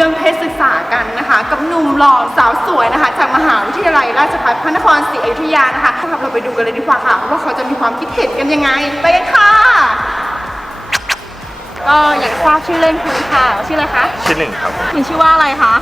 รื่องเพศศึกษากันนะคะ กับหนุ่มหล่อสาวสวยนะคะ จากมหาวิทยาลัยราชภัฏพระนครศรีอยุธยานะคะเราไปดูกันเลยดีกว่าค่ะ ว่าเขาจะมีความคิดเห็นกันยังไง ไปกันค่ะ ก็อยากทราบชื่อเล่นคุณค่ะ ชื่ออะไรคะชื่อหนึ่งครับคุณชื่อว่าอะไรคะ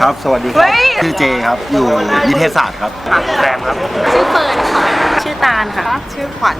ครับ สวัสดีคเฮ้รับยชื่อเจครับ อยู่นิเทศศาสตร์ครับ แซมครับ ชื่อเฟิร์นค่ะ ชื่อตาลค่ะ ชื่อขวัญ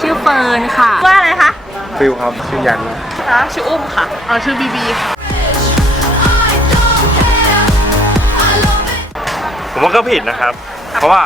ชื่อเฟิร์นค่ะ ว่าอะไรคะ ฟิลครับ ชื่อยันชื่ออุ้มค่ะ เอาชื่อบีบีค่ะ ผมว่าก็ผิดนะครับ เพราะว่า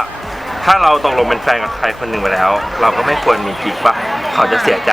ถ้าเราตกลงเป็นแฟนกับใครคนหนึ่งไปแล้ว เราก็ไม่ควรมีกิ๊กปะเขาจะเสียใจ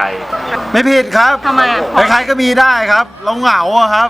ไม่ผิดครับทำไมอะใครๆก็มีได้ครับ เราเหงาอะครับ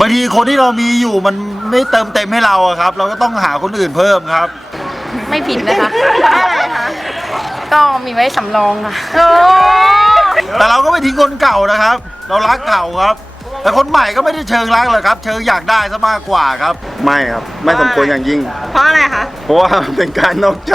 บางทีคนที่เรามีอยู่มันไม่เติมเต็มให้เราอะครับ เราก็ต้องหาคนอื่นเพิ่มครับ ไม่ผิดนะคะ อะไรคะก็มีไว้สำรองค่ะ โอ้แต่เราก็ไม่ทิ้งคนเก่านะครับ เรารักเก่าครับ แต่คนใหม่ก็ไม่ได้เชิงรักหรอกครับ เชิงอยากได้ซะมากกว่าครับ ไม่ครับไม่สมควรอย่างยิ่ง เพราะอะไรคะ เพราะว่ามันเป็นการนอกใจ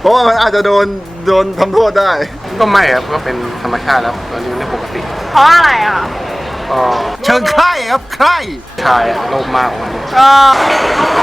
เพราะว่ามันอาจจะโดนโดนทำโทษได้ ก็ไม่ครับก็เป็นธรรมชาติแล้วตอนนี้มันเรื่องปกติเพราะอะไรอะก็เชิงใคร่ครับใคร่ชายอะโลภมากกว่ามันก็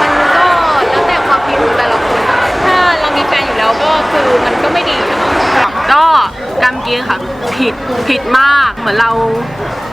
มันก็แล้วแต่ความคิดของแต่ละคนอะถ้าเรามีแฟนอยู่แล้วก็คือมันก็ไม่ดีนะคะก็ การเมื่อกี้ค่ะผิดผิดมากเหมือนเรา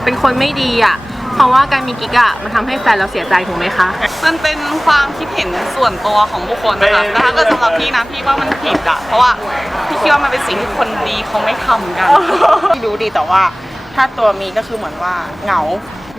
เป็นคนไม่ดีอะ เพราะว่าการมีกิ๊กอะมันทำให้แฟนเราเสียใจถูกไหมคะ มันเป็นความคิดเห็นส่วนตัวของบุคคลนะคะแต่ถ้าเกิดสำหรับพี่นะพี่ว่ามันผิดอะเพราะว่าพี่คิดว่ามันเป็นสิ่งที่คนดีเขาไม่ทำกัน ที่รู้ดีแต่ว่า ถ้าตัวมีก็คือเหมือนว่าเหงา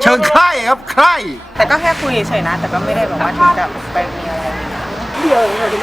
เชิงใคร่ครับใคร่แต่ก็แค่คุยเฉยๆนะ แต่ก็ไม่ได้แบบว่าถึงกับไปมีอะไร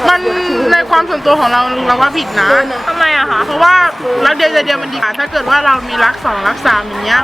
มันในความส่วนตัวของเราเราว่าผิดนะ ทำไมอะคะ เพราะว่ารักเดียวใจเดียวมันดีกว่าถ้าเกิดว่าเรามีรักสองรักสามอย่างเงี้ย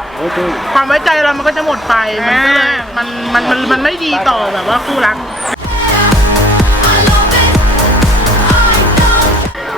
ความไว้ใจเรามันก็จะหมดไป มันก็เลยมันมันมันมันไม่ดีต่อแบบว่าคู่รัก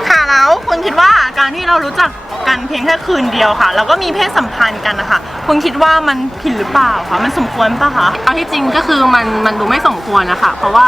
ค่ะแล้วคุณคิดว่าการที่เรารู้จักกันเพียงแค่คืนเดียวค่ะ แล้วก็มีเพศสัมพันธ์กันนะคะคุณคิดว่ามันผิดหรือเปล่าคะมันสมควรปะคะ เอาที่จริงก็คือมันมันดูไม่สมควรนะคะ เพราะว่า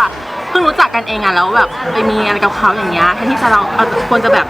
เพิ่งรู้จักกันเองอะแล้วแบบไปมีอะไรกับเขาอย่างเงี้ยแทนที่จะเราเอาควรจะแบบ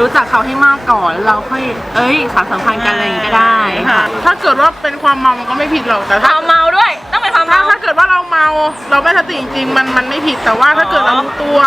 รู้จักเขาให้มากก่อนแล้วเราค่อยเอ้ยสานสัมพันธ์กันอะไรอย่างงี้ก็ได้ค่ะ ถ้าเกิดว่าเป็นความเมามันก็ไม่ผิดหรอกแต่ถ้าความเมาด้วย ต้องเป็นความถ้าเมา ถ้าเกิดว่าเราเมาเราไม่สติจริงๆมันมันไม่ผิดแต่ว่าถ้าเกิดเรารู้ตัว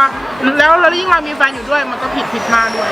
แล้วแล้วยิ่งเรามีแฟนอยู่ด้วยมันก็ผิดผิดมากด้วย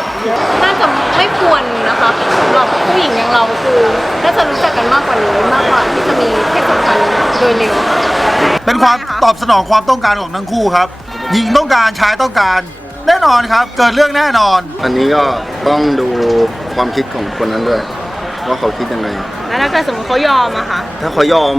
น่าจะไม่ควรนะคะสำหรับผู้หญิงอย่างเราคือน่าจะรู้จักกันมากกว่านี้มากกว่าที่จะมีเพศสัมพันธ์โดยเร็ว เป็นความตอบสนองความต้องการของทั้งคู่ครับ หญิงต้องการชายต้องการ แน่นอนครับ เกิดเรื่องแน่นอน อันนี้ก็ต้องดูความคิดของคนนั้นด้วย ว่าเขาคิดยังไง แล้วถ้าเกิดสมมติเขายอมอะคะถ้าเขายอม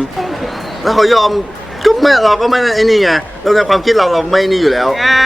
ถ้าเขายอมก็ไม่เราก็ไม่ไอ้นี่ไงเราในความคิดเราเราไม่นี่อยู่แล้ว อ่า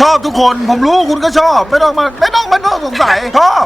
ชอบทุกคนผมรู้คุณก็ชอบ ไม่ต้องมาไม่ต้องไม่ต้องสงสัยชอบ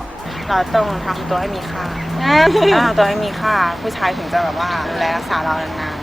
เราต้องทำตัวให้มีค่าถ้าทำตัวให้มีค่า ผู้ชายถึงจะแบบว่าดูแลรักษาเรานาน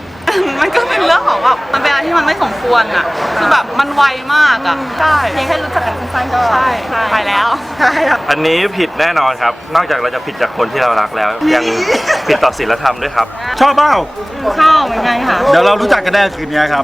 มันก็เป็นเรื่องของแบบมันเป็นอะไรที่มันไม่สมควรอะคือแบบมันไวมากอะใช่ๆเพียงแค่รู้จักกันสั้นๆก็ใช่ไปแล้วใช่ครับอันนี้ผิดแน่นอนครับ นอกจากเราจะผิดจากคนที่เรารักแล้ว ยังผิดต่อศีลธรรมด้วยครับ ชอบเปล่าเข้าเหมือนกันค่ะ เดี๋ยวเรารู้จักกันแน่คืนนี้ครับ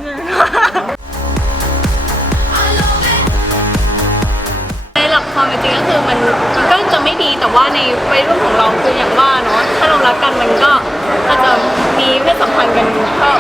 ในหลักความเป็นจริงก็คือมันมันก็ จะไม่ดีแต่ว่าในวัยรุ่นของเราคืออย่างว่าเนาะถ้าเรารักกันมันก็อาจจะมีเพศสัมพันธ์กันก็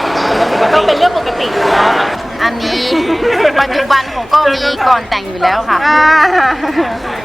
ก็เป็นเรื่องปกติอยู่แล้วค่ะอันนี้ปัจจุบันผมก็มีก่อนแต่งอยู่แล้วค่ะ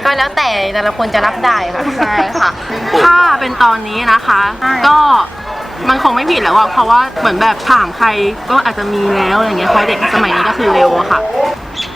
ก็แล้วแต่แต่ละคนจะรับได้ค่ะ ใช่ค่ะ ถ้าเป็นตอนนี้นะคะ ก็มันคงไม่ผิดแล้วอะเพราะว่าเหมือนแบบถามใครก็อาจจะมีแล้วอะไรเงี้ยเพราะเด็กสมัยนี้ก็คือเร็วอะค่ะ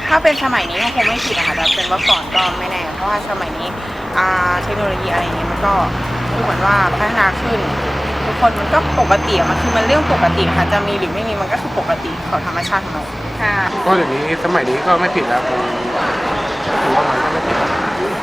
ถ้าเป็นสมัยนี้ก็คงไม่ผิดนะคะแต่เป็นว่าก่อนก็ไม่แน่เพราะว่าสมัยนี้ อ่าเทคโนโลยีอะไรอย่างเงี้ยมันก็ดูเหมือนว่าพัฒนาขึ้น ทุกคนมันก็ปกติอะมันคือมันเรื่องปกติค่ะจะมีหรือไม่มีมันก็คือปกติของธรรมชาติของเรา ค่ะ ก็อย่างนี้สมัยนี้ก็ไม่ผิดแล้วผมถือว่ามันก็ไม่ผิด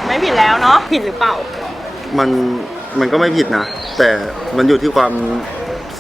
ไม่ผิดแล้วเนาะผิดหรือเปล่า มันมันก็ไม่ผิดนะ แต่มันอยู่ที่ความ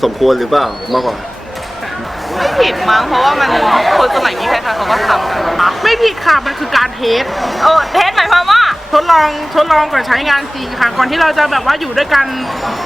สมควรหรือเปล่ามากกว่า ไม่ผิดมั้งเพราะว่ามันคนสมัยนี้ใครๆเขาก็ทำกัน ไม่ผิดค่ะ มันคือการเทสโอ้เทสหมายความว่า ทดลองทดลองก่อนใช้งานจริงค่ะ ก่อนที่เราจะแบบว่าอยู่ด้วยกัน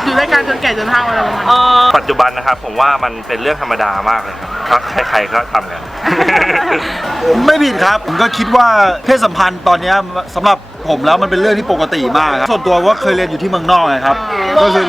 อยู่ด้วยกันจนแก่จนเฒ่าอะไรประมาณนี้ปัจจุบันนะครับผมว่ามันเป็นเรื่องธรรมดามากเลยครับเพราะใครๆก็ทำกัน ไม่ผิดครับผมก็คิดว่าเพศสัมพันธ์ตอนเนี้ยสำหรับผมแล้วมันเป็นเรื่องที่ปกติมากครับส่วนตัวว่าเคยเรียนอยู่ที่เมืองนอกไงครับ ก็คือ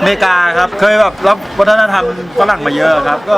อเมริกาครับเคยแบบรับวัฒนธรรมฝรั่งมาเยอะครับ ก็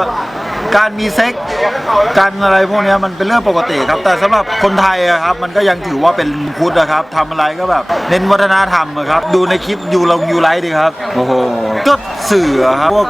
การมีเซ็กส์การอะไรพวกเนี้ยมันเป็นเรื่องปกติครับ แต่สำหรับคนไทยอะครับมันก็ยังถือว่าเป็นพุทธนะครับทำอะไรก็แบบเน้นวัฒนธรรมอะครับดูในคลิปยูลงยูไลท์ดีครับโอ้โหก็สื่ออะครับพวก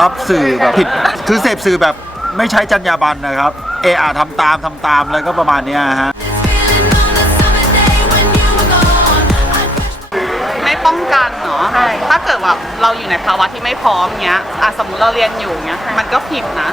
รับสื่อแบบผิดคือเสพสื่อแบบไม่ใช้จรรยาบรรณนะครับ เออาทำตามทำตามอะไรก็ประมาณเนี้ยฮะไม่ป้องกันเนาะ ถ้าเกิดว่าเราอยู่ในภาวะที่ไม่พร้อมเงี้ยอะสมมติเราเรียนอยู่เงี้ย มันก็ผิดนะ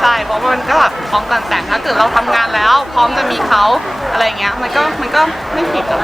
ใช่ เพราะว่ามันก็แบบป้องกันแต่ถ้าเกิดเราทำงานแล้ว พร้อมจะมีเขาอะไรเงี้ย มันก็มันก็ไม่ผิดหรอก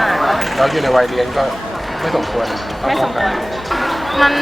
แล้วอยู่ในวัยเรียนก็ไม่สมควรต้องป้องกัน มัน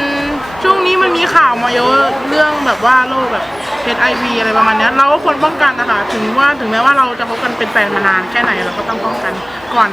ช่วงนี้มันมีข่าวมาเยอะเรื่องแบบว่าโรคแบบ HIV อะไรประมาณเนี้ยเราก็ควรป้องกันนะคะถึงว่าถึงแม้ว่าเราจะคบกันเป็นแฟนมานานแค่ไหนเราก็ต้องป้องกันก่อน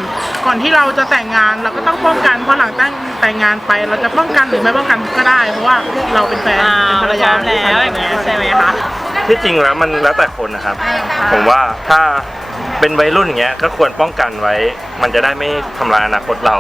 ก่อนที่เราจะแต่งงานเราก็ต้องป้องกันเพราะหลังแต่งแต่งงานไป เราจะป้องกันหรือไม่ป้องกันก็ได้ เพราะว่าเราเป็นแฟนเป็นภรรยาแล้วอย่างเงี้ยใช่ไหมคะที่จริงแล้วมันแล้วแต่คนนะครับ ผมว่าถ้า เป็นวัยรุ่นอย่างเงี้ยก็ควรป้องกันไว้ มันจะได้ไม่ทำลายอนาคตเรา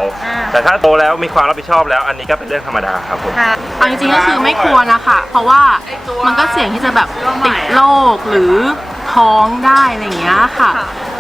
แต่ถ้าโตแล้วมีความรับผิดชอบแล้ว อันนี้ก็เป็นเรื่องธรรมดาครับผมเอาจริงๆก็คือไม่ควรนะคะ เพราะว่ามันก็เสี่ยงที่จะแบบติดโรคหรือท้องได้อะไรอย่างเงี้ยค่ะ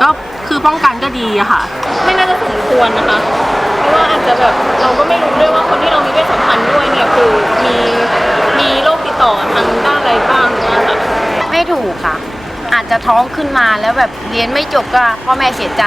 ก็คือป้องกันก็ดีอะค่ะ ไม่น่าจะสมควรนะคะ เพราะว่าอาจจะแบบเราก็ไม่รู้ด้วยว่าคนที่เรามีเพศสัมพันธ์ด้วยเนี่ยคือมีมีโรคติดต่อทางด้านอะไรบ้างเนี่ยค่ะ ไม่ถูกค่ะ อาจจะท้องขึ้นมาแล้วแบบเรียนไม่จบก็พ่อแม่เสียใจ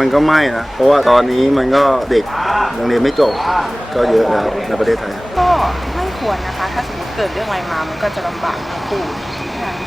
มันก็ไม่นะ เพราะว่าตอนนี้มันก็เด็กยังเรียนไม่จบก็เยอะแล้วในประเทศไทย ก็ไม่ควรนะคะ ถ้าสมมติเกิดเรื่องอะไรมา มันก็จะลำบากทั้งคู่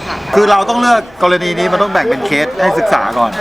ค่ะ คือเราต้องเลือกกรณีนี้มันต้องแบ่งเป็นเคสให้ศึกษาก่อน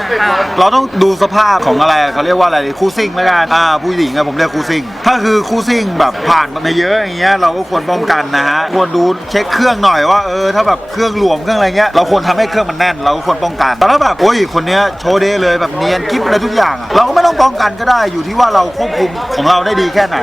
เราต้องดูสภาพของอะไรเขาเรียกว่าอะไรคู่ซิ่งแล้วกันอ่าผู้หญิงอะผมเรียกคู่ซิ่ง ถ้าคือคู่ซิ่งแบบผ่านมาเยอะอย่างเงี้ยเราก็ควรป้องกันนะฮะควรดูเช็คเครื่องหน่อยว่าเออถ้าแบบเครื่องหลวมเครื่องอะไรเงี้ยเราควรทำให้เครื่องมันแน่น เราก็ควรป้องกันแต่ถ้าแบบโอ้ยคนเนี้ยโชว์เดย์เลยแบบเนียนกิ๊บอะไรทุกอย่างอะเราก็ไม่ต้องป้องกันก็ได้อยู่ที่ว่าเราควบคุมของเราได้ดีแค่ไหน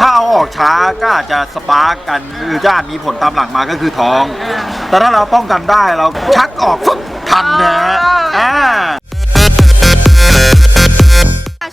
ถ้าเอาออกช้าก็อาจจะสปาร์กกันหรือจะอาจมีผลตามหลังมาก็คือท้อง แต่ถ้าเราป้องกันได้เราชักออกฟึ๊บทันนะฮะอ่า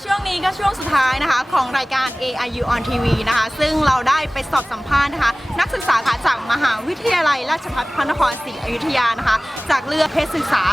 ช่วงนี้ก็ช่วงสุดท้ายนะคะ ของรายการ AIU on TV นะคะ ซึ่งเราได้ไปสอบสัมภาษณ์นะคะ นักศึกษาค่ะจากมหาวิทยาลัยราชภัฏพระนครศรีอยุธยานะคะ จากเลือกเพศศึกษา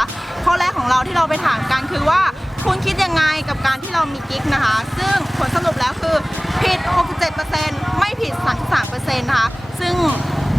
ข้อแรกของเราที่เราไปถามกันคือว่า คุณคิดยังไงกับการที่เรามีกิ๊กนะคะ ซึ่งผลสรุปแล้วคือผิด 67%ไม่ผิด 33%นะคะ ซึ่ง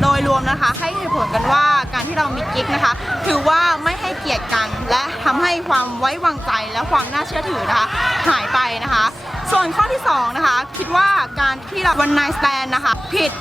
โดยรวมนะคะ ให้เหตุผลกันว่าการที่เรามีกิ๊กนะคะ ถือว่าไม่ให้เกียรติกัน และทำให้ความไว้วางใจและความน่าเชื่อถือนะคะหายไปนะคะ ส่วนข้อที่ 2 นะคะ คิดว่าการที่เราวันไนสแตนนะคะ ผิด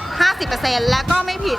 50%และก็ไม่ผิด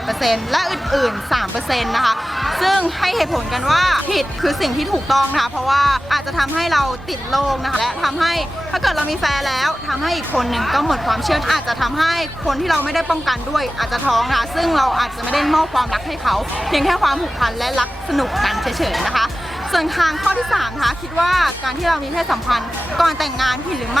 47%และอื่นๆ 3%นะคะ ซึ่งให้เหตุผลกันว่าผิดคือสิ่งที่ถูกต้องนะคะ เพราะว่าอาจจะทำให้เราติดโรคนะคะ และทำให้ถ้าเกิดเรามีแฟนแล้วทำให้อีกคนหนึ่งก็หมดความเชื่ออาจจะทำให้คนที่เราไม่ได้ป้องกันด้วยอาจจะท้องนะคะซึ่งเราอาจจะไม่ได้มอบความรักให้เขา เพียงแค่ความผูกพันและรักสนุกกันเฉยๆนะคะ ส่วนทางข้อที่3นะคะคิดว่าการที่เรามีเพศสัมพันธ์ก่อนแต่งงานผิดหรือไ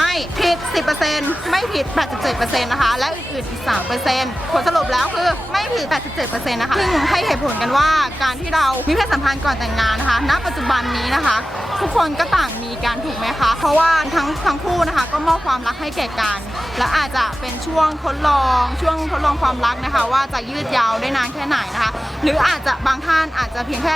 ม่ผิด 10%ไม่ผิด 87%นะคะ และอื่นๆอีก 3%ผลสรุปแล้วคือไม่ผิด 87%นะคะซึ่งให้เหตุผลกันว่าการที่เรามีเพศสัมพันธ์ก่อนแต่งงานนะคะ ณ ปัจจุบันนี้นะคะ ทุกคนก็ต่างมีการถูกไหมคะ เพราะว่าทั้งทั้งคู่นะคะ ก็มอบความรักให้แก่กัน และอาจจะเป็นช่วงทดลอง ช่วงทดลองความรักนะคะ ว่าจะยืดยาวได้นานแค่ไหนนะคะ หรืออาจจะบางท่านอาจจะเพียงแค่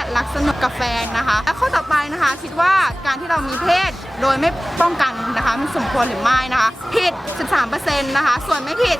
รักสนุกกับแฟนนะคะและข้อต่อไปนะคะ คิดว่าการที่เรามีเพศโดยไม่ป้องกันนะคะมันสมควรหรือไม่นะคะ ผิด 13%นะคะ ส่วนไม่ผิด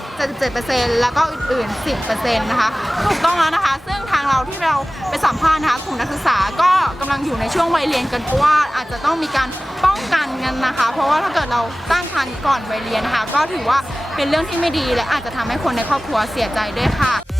77%แล้วก็อื่นๆ 10%นะคะถูกต้องแล้วนะคะ ซึ่งทางเราที่เราไปสัมภาษณ์นะคะกลุ่มนักศึกษาก็กำลังอยู่ในช่วงวัยเรียนกันเพราะว่าอาจจะต้องมีการป้องกันกันนะคะ เพราะว่าถ้าเกิดเราตั้งครรภ์ก่อนวัยเรียนนะคะ ก็ถือว่าเป็นเรื่องที่ไม่ดีและอาจจะทำให้คนในครอบครัวเสียใจด้วยค่ะ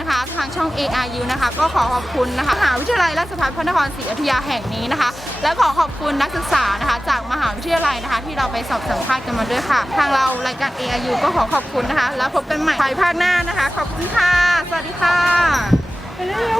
นะคะ ทางช่อง ARU นะคะ ก็ขอขอบคุณนะคะมหาวิทยาลัยราชภัฏพระนครศรีอยุธยาแห่งนี้นะคะ และขอขอบคุณนักศึกษานะคะ จากมหาวิทยาลัยนะคะ ที่เราไปสอบสัมภาษณ์กันมาด้วยค่ะ ทางเรารายการ ARU ก็ขอขอบคุณนะคะ แล้วพบกันใหม่ภายภาคหน้านะคะ ขอบคุณค่ะ สวัสดีค่ะไปเร็ว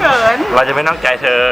เขินเราจะไม่นอกใจเธอ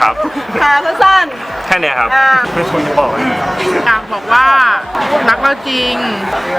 ครับค่ะสั้นแค่เนี้ยครับอ่าไม่ควรจะบอกเลยอยากบอกว่ารักเราจริง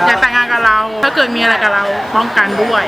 อยากแต่งงานกับเรา ถ้าเกิดมีอะไรกับเราป้องกันด้วย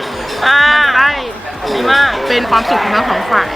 อ่าได้ดีมากเป็นความสุขของทั้งสองฝ่าย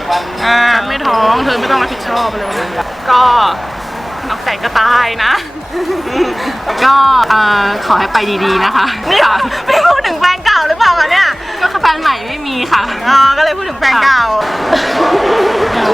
อ่าฉันไม่ท้องเธอไม่ต้องรับผิดชอบอะไรแบบนั้นก็นอกใจก็ตายนะ ก็เอ่อขอให้ไปดีๆนะคะนี่ไม่พูดถึงแฟนเก่าหรือเปล่าคะเนี่ย ก็แฟนใหม่ไม่มีค่ะอ๋อก็เลยพูดถึงแฟนเก่า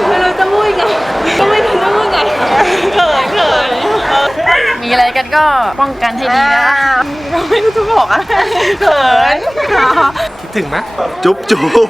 ไม่รู้จะพูดยังไงก็ไม่รู้จะพูดไงเขินเขินมีอะไรกันก็ป้องกันให้ดีนะก็ไม่รู้จะบอกอะไรเขินคิดถึงไหมจุ๊บจุ๊บ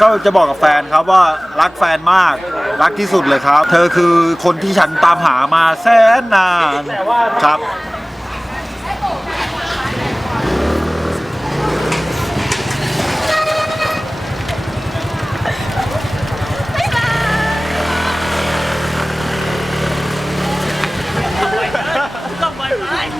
ก็จะบอกกับแฟนครับว่ารักแฟนมากรักที่สุดเลยครับ เธอคือคนที่ฉันตามหามาแสนนานครับ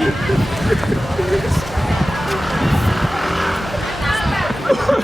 น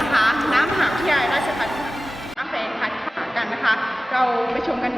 ะคะน้ำมหาวิทยาลัยราชภัฏอาเฟนคัดขากันนะคะ เราไปชมกัน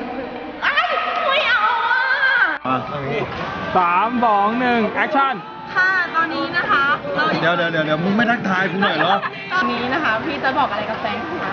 ไอ้ายไม่เอาอะสามสองหนึ่งแอคชั่น ค่ะตอนนี้นะคะ เราเดี๋ยวเดี๋ยวเดี๋ยวเดี๋ยวมึงไม่ทักทายกูหน่อยเหรอ ตอนนี้นะคะ พี่จะบอกอะไรกับแฟนคะ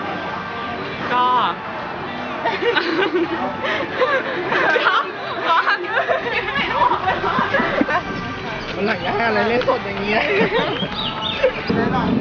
ก็ มันหนักยากอะไรเล่นสดอย่างเงี้ย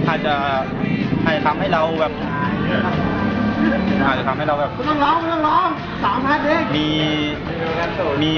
อาจจะอาจจะทำให้เราแบบอาจจะทำให้เราแบบต้องร้องต้องร้องสามพันเองมีมี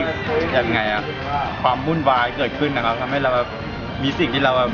ยังไงอะความวุ่นวายเกิดขึ้นนะครับทำให้เราแบบมีสิ่งที่เราแบบ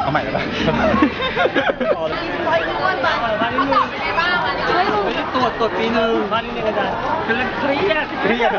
เอาใหม่เลยปะตรวจตรวจปีหนึ่งวันนี้อาจารย์คือเครียดเครียด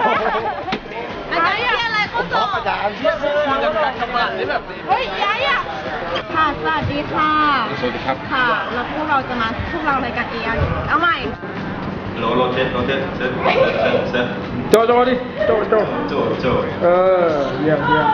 อะไรอะไร เขาสอบอาจารย์เครียดเลยจะแบบทำงานได้แบบเฮ้ยย้ายอะค่ะสวัสดีค่ะสวัสดีครับค่ะแล้วพวกเราจะมาพวกเรารายการเอไอเอาใหม่โรโรเทสโรเทสเซตเซตเซตโจโจดิโจโจโจโจเออเยี่ยมเยี่ยม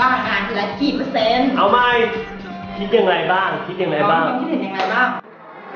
บ้างานทีละกี่เปอร์เซ็นต์เอาไม่คิดยังไงบ้างคิดยังไงบ้างความคิดเห็นยังไงบ้าง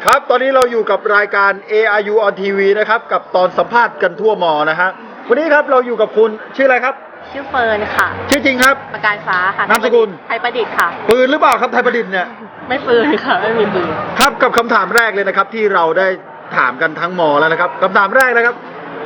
ครับ ตอนนี้เราอยู่กับรายการ ARU on TV นะครับ กับตอนสัมภาษณ์กันทั่วมอนะฮะ วันนี้ครับเราอยู่กับคุณชื่ออะไรครับ ชื่อเฟิร์นค่ะ ชื่อจริงครับ ประกายฟ้าค่ะนามสกุล ไทยประดิษฐ์ค่ะ ปืนหรือเปล่าครับไทยประดิษฐ์เนี่ยไม่ปืนค่ะ ไม่มีปืน ครับกับคำถามแรกเลยนะครับ ที่เราได้ถามกันทั้งมอแล้วนะครับคำถามแรกนะครับ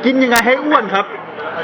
กินยังไงให้อ้วนครับ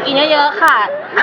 กินเยอะๆค่ะ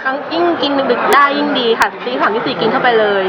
ทั้งยิ่งกินดึกๆได้ยิ่งดีค่ะตีสามที่สี่กินเข้าไปเลย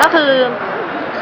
ก็คือ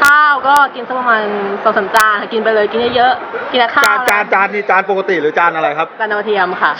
ข้าวก็กินสักประมาณสองสามจานค่ะกินไปเลยกินเยอะๆกินกับข้าวจานจานจานนี่จานปกติหรือจานอะไรครับ จานดาวเทียมค่ะ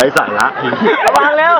ไร้สาระ ระวังแล้ว